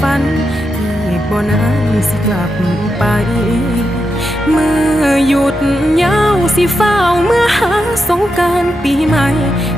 ฝัน อีกบ่นานสิกลับไป เมื่อหยุดยาวสิเฝ้าเมื่อหาสงการปีใหม่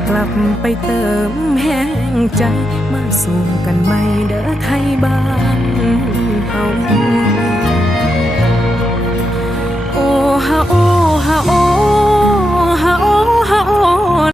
กลับไปเติมแห้งใจ มาสู่กันใหม่เด้อไทยบ้าน